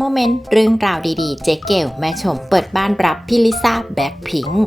โมเมนต์เรื่องราวดีๆ เจ๊เกลแม่ชมเปิดบ้านรับพี่ลิซ่าแบ็คพิงค์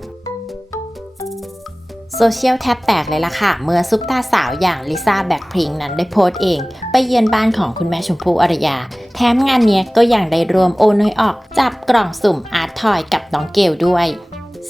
โซเชียลแทบแตกเลยล่ะค่ะ เมื่อซุปตาสาวอย่างลิซ่าแบ็คพิงค์นั้นได้โพสต์เอง ไปเยือนบ้านของคุณแม่ชมพู่อารยา แถมงานนี้ก็ยังได้รวมโอน้อยออก จับกล่องสุ่มอาร์ตทอยกับน้องเกลด้วย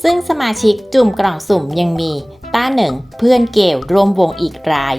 ซึ่งสมาชิกจุ่มกล่องสุ่มยังมี ต้าหนึ่งเพื่อนเกลร่วมวงอีกราย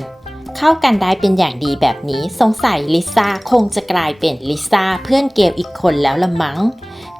เข้ากันได้เป็นอย่างดีแบบนี้ สงสัยลิซ่าคงจะกลายเป็นลิซ่าเพื่อนเกลอีกคนแล้วละมั้ง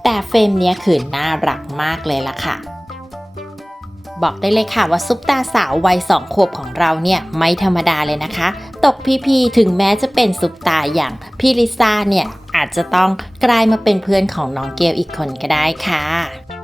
แต่เฟรมเนี้ยคือน่ารักมากเลยล่ะค่ะ บอกได้เลยค่ะว่าซุปตาสาววัยสองขวบของเราเนี่ยไม่ธรรมดาเลยนะคะ ตกพีพีถึงแม้จะเป็นซุปตาอย่างพี่ลิซ่าเนี่ยอาจจะต้องกลายมาเป็นเพื่อนของน้องเกลอีกคนก็ได้ค่ะ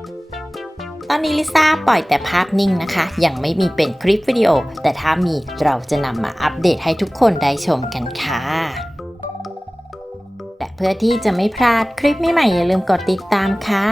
อนนี้ลิซ่าปล่อยแต่ภาพนิ่งนะคะ ยังไม่มีเป็นคลิปวิดีโอ แต่ถ้ามีเราจะนำมาอัปเดตให้ทุกคนได้ชมกันค่ะและเพื่อที่จะไม่พลาดคลิปใหม่ๆอย่าลืมกดติดตามค่ะ